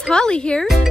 Miss Holly here. Yay!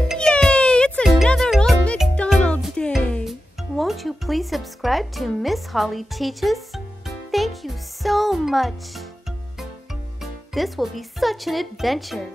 It's another Old MacDonald's Day. Won't you please subscribe to Miss Holly Teaches? Thank you so much. This will be such an adventure.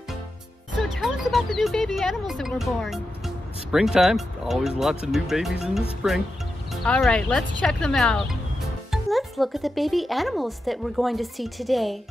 So tell us about the new baby animals that were born. Springtime, always lots of new babies in the spring. All right, let's check them out. Let's look at the baby animals that we're going to see today.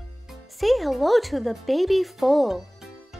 Say hello to the baby foal.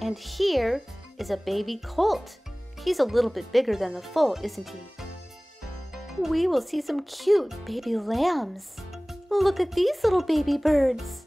And here is a baby colt. He's a little bit bigger than the foal, isn't he? We will see some cute baby lambs. Look at these little baby birds.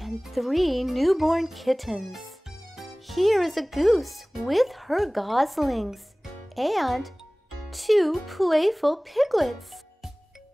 And three newborn kittens. Here is a goose with her goslings. And two playful piglets.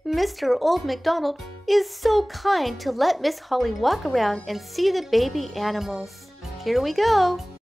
Mr. Old MacDonald is so kind to let Miss Holly walk around and see the baby animals. Here we go.